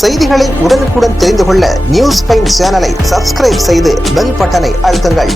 செய்திகளை உடனுக்குடன் தெரிந்து கொள்ள நியூஸ் பைன் சேனலை சப்ஸ்கிரைப் செய்து பெல் பட்டனை அழுத்துங்கள்.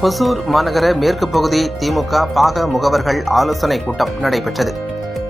ஹொசூர் மாநகர மேற்கு பகுதி திமுக பாக முகவர்கள் ஆலோசனை கூட்டம் நடைபெற்றது.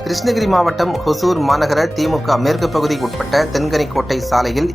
கிருஷ்ணகிரி மாவட்டம் ஹொசூர் மாநகர திமுக மேற்கு பகுதிக்கு உட்பட்ட தென்கனிக்கோட்டை சாலையில்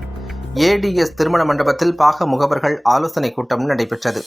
ஏடிஎஸ் திருமண மண்டபத்தில் பாக முகவர்கள் ஆலோசனை கூட்டம் நடைபெற்றது.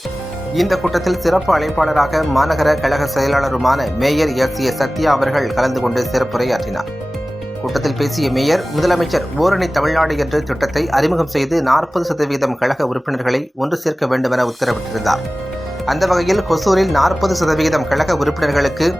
இந்த கூட்டத்தில் சிறப்பு அழைப்பாளராக மாநகர கழக செயலாளருமான மேயர் எஸ் ஏ சத்யா அவர்கள் கலந்து கொண்டு சிறப்புரையாற்றினார். கூட்டத்தில் பேசிய மேயர் முதலமைச்சர் ஓரணி தமிழ்நாடு என்ற திட்டத்தை அறிமுகம் செய்து நாற்பது சதவீதம் கழக உறுப்பினர்களை ஒன்று சேர்க்க வேண்டுமென உத்தரவிட்டிருந்தார். அந்த வகையில் கொசூரில் நாற்பது சதவீதம் கழக உறுப்பினர்களுக்கு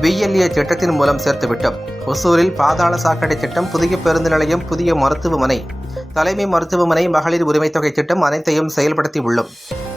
பிஎல்ஏ திட்டத்தின் மூலம் சேர்த்துவிட்டோம். ஒசூரில் பாதாள சாக்கடை திட்டம் புதிய பேருந்து நிலையம் புதிய மருத்துவமனை தலைமை மருத்துவமனை மகளிர் உரிமைத் தொகை திட்டம் அனைத்தையும் செயல்படுத்தி உள்ளோம்.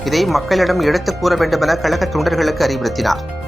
இதை மக்களிடம் எடுத்துக் கூற வேண்டுமென கழக தொண்டர்களுக்கு அறிவுறுத்தினார்.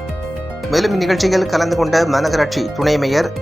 மேலும் இந்நிகழ்ச்சியில் கலந்து கொண்ட மாநகராட்சி துணை மேயர்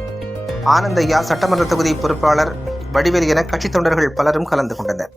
ஆனந்தையா சட்டமன்ற தொகுதி பொறுப்பாளர் வடிவேல் என கட்சித் தொண்டர்கள் பலரும் கலந்து கொண்டனர்.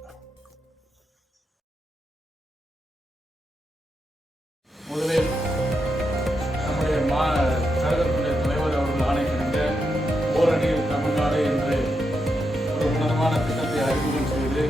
முதலில் நம்முடைய மா தலைவர் அவர்கள் ஓரணியில் தமிழ்நாடு என்று ஒரு உன்னதமான திட்டத்தை அறிமுகம் செய்து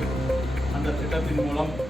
அந்த திட்டத்தின் மூலம்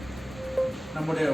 நம்முடைய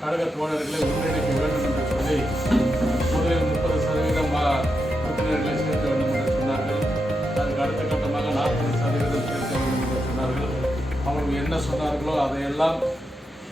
கழக தோழர்களை ஒன்றிணைக்க வேண்டும் என்று சொல்லி முதலில் முப்பது சதவீதம் உறுப்பினர்களை சேர்க்க வேண்டும் என்று சொன்னார்கள். அதுக்கு அடுத்த கட்டமாக நாற்பது சதவீதம் சேர்க்க வேண்டும் என்று சொன்னார்கள். அவர்கள் என்ன சொன்னார்களோ அதையெல்லாம்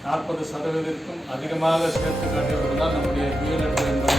நாற்பது சதவீதத்திற்கும் அதிகமாக சேர்த்து காட்டியவர்கள் தான் நம்முடைய பிஎல்எட் என்பதை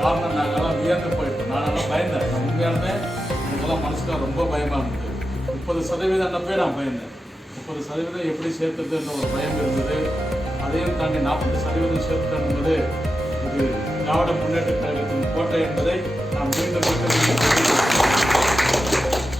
காரணம் நாங்கள்லாம் வியந்து போயிட்டோம். நானெல்லாம் பயந்தேன். நான் உண்மையாலுமே எனக்கெல்லாம் மனசுக்கு ரொம்ப பயமாக இருந்தது. முப்பது சதவீதம் நம்பே நான் பயந்தேன். முப்பது சதவீதம் எப்படி சேர்த்துறதுன்ற ஒரு பயம் இருந்தது. அதையும் தாண்டி நாற்பது சதவீதம் சேர்த்து என்பது இது திராவிட முன்னேற்ற கழகத்தின் கோட்டை என்பதை நாம் மீண்டும் மீண்டும்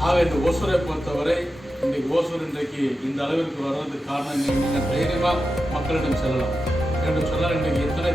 ஆக இந்த ஓசூரை பொறுத்தவரை இன்றைக்கு ஓசூர் இன்றைக்கு இந்த அளவிற்கு வர்றதுக்கு காரணம் நீங்கள் தைரியமாக மக்களிடம் செல்லலாம். என்று சொன்னால் இன்றைக்கு எத்தனை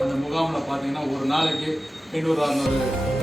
அந்த முகாமில் பார்த்தீங்கன்னா ஒரு நாளைக்கு ஐநூறு அறுநூறு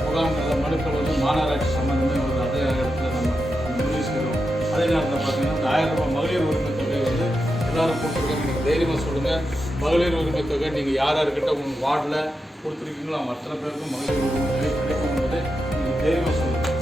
முகாம்களில் மனுக்கள் வந்து மாநகராட்சி சம்மந்தமே வருது அதே இடத்துல நம்ம முடிவு செய்கிறோம். அதே நேரத்தில் பார்த்தீங்கன்னா இந்த ஆயிரம் ரூபாய் மகளிர் உரிமை தொகை வந்து எல்லாரும் கொடுத்துருக்காங்க நீங்கள் தைரியமாக சொல்லுங்கள் மகளிர் உரிமை தொகை நீங்கள் யார் யார்கிட்ட உங்கள் வார்டில் கொடுத்துருக்கீங்களோ அவங்க அத்தனை பேருக்கும் மகளிர் உரிமை தொகை கிடைக்கும் என்பதை நீங்கள் தைரியமாக சொல்லுங்கள்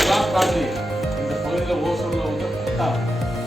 எல்லாம் தாண்டி இந்த பகுதியில் ஓசூரில் வந்து பட்டா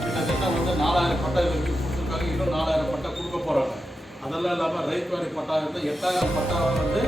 கிட்டத்தட்ட வந்து நாலாயிரம் பட்டா இதுக்கு கொடுத்துருக்காங்க. இன்னும் நாலாயிரம் பட்டா கொடுக்க போகிறாங்க அதெல்லாம் இல்லாமல் ரைத் வாரி பட்டா இருந்தால் எட்டாயிரம் பட்டாவை வந்து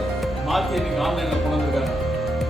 மாற்றி இன்றைக்கி ஆன்லைனில் கொண்டு வந்திருக்காங்க.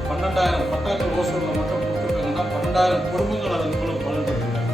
பன்னெண்டாயிரம் பட்டாக்கள் ஓசூரில் மட்டும் கொடுத்துருக்காங்கன்னா பன்னெண்டாயிரம் குடும்பங்கள் அதன் மூலம் பலன்பட்டுருக்காங்க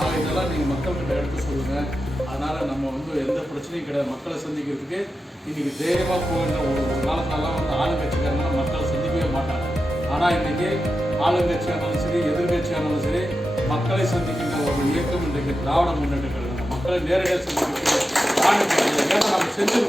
ஆக இதெல்லாம் நீங்கள் மக்கள்கிட்ட எடுத்து சொல்லுங்கள் அதனால் நம்ம வந்து எந்த பிரச்சனையும் கிடையாது. மக்களை சந்திக்கிறதுக்கு இன்றைக்கி தைரியமாக போகின்ற ஒரு ஒரு காலத்துலலாம் வந்து ஆளுங்கட்சிக்காரங்க மக்களை சந்திக்கவே மாட்டாங்க. ஆனால் இன்றைக்கி ஆளுங்கட்சியாக இருந்தாலும் சரி எதிர்கட்சியானாலும் இருந்தாலும் சரி மக்களை சந்திக்கின்ற ஒரு இயக்கம் இன்றைக்கு திராவிட முன்னேற்ற கழகம். மக்களை நேரடியாக சந்திக்கிற ஆளுங்கட்சி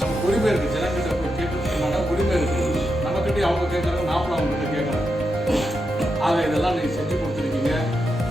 நம்ம உரிமை இருக்குது ஜனங்கிட்ட போய் கேட்கறதுக்கான உரிமை இருக்குது நம்மக்கிட்டே அவங்க கேட்குறாங்க நாமளும் அவங்ககிட்ட கேட்கறாங்க ஆக இதெல்லாம் நீங்கள் செஞ்சு கொடுத்துருக்கீங்க.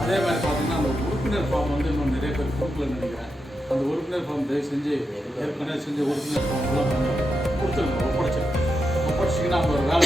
அதே மாதிரி பார்த்தீங்கன்னா அந்த உறுப்பினர் ஃபார்ம் வந்து இன்னும் நிறைய பேர் கொடுக்கலன்னு நினைக்கிறேன். அந்த உறுப்பினர் ஃபார்ம் தயவு செஞ்சு ஏற்கனவே செஞ்ச உறுப்பினர் ஃபார்ம்லாம் கொஞ்சம் கொடுத்துருங்க. ஒப்படைச்சிருக்கோம் ஒப்படைச்சிங்கன்னா நம்ம ஒரு வேலை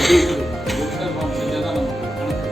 உறுப்பினர் ஃபார்ம் செஞ்சால் தான் நமக்கு கணக்கு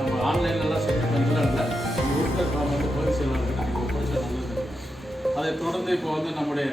நம்ம ஆன்லைன்லலாம் செய்ய பண்ணலாம் இல்லை. அந்த உறுப்பினர் ஃபார்ம் வந்து பதிவு செய்யலாம் நீங்கள் ஒப்படைச்சா நல்லது. அதை தொடர்ந்து இப்போ வந்து நம்முடைய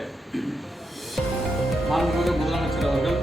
மாண்புமிகு முதலமைச்சர் அவர்கள்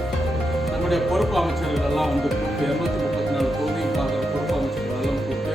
நம்முடைய பொறுப்பு அமைச்சர்கள் எல்லாம் வந்து கூப்பிட்டு இருநூத்தி முப்பத்தி நாலு தொகுதியும் பார்க்குற பொறுப்பு அமைச்சர்கள் எல்லாம் கூப்பிட்டு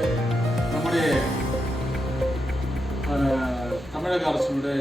நம்முடைய தமிழக அரசினுடைய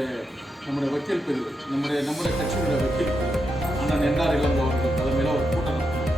நம்முடைய வக்கீல் பிரிவு நம்முடைய நம்முடைய கட்சியினுடைய வக்கீல் பிரிவு அண்ணன் என்ஆர் இளங்கோ அவர்கள் தலைமையில் ஒரு கூட்டம் நடத்தினோம்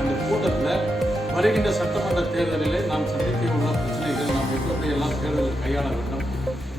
அந்த கூட்டத்தில் வருகின்ற சட்டமன்ற தேர்தலிலே நாம் சந்திக்க உள்ள பிரச்சனைகள் நாம் எப்படி எல்லாம் தேர்தலில் கையாள வேண்டும்.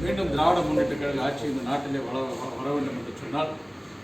மீண்டும் திராவிட முன்னேற்ற கழக ஆட்சி இந்த நாட்டிலே வள வர வேண்டும் என்று சொன்னால்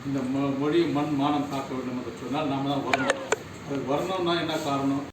இந்த மொழி மண் மானம் காக்க வேண்டும் என்று சொன்னால் நாம தான் வரணும். அதுக்கு வரணும்னா என்ன காரணம்?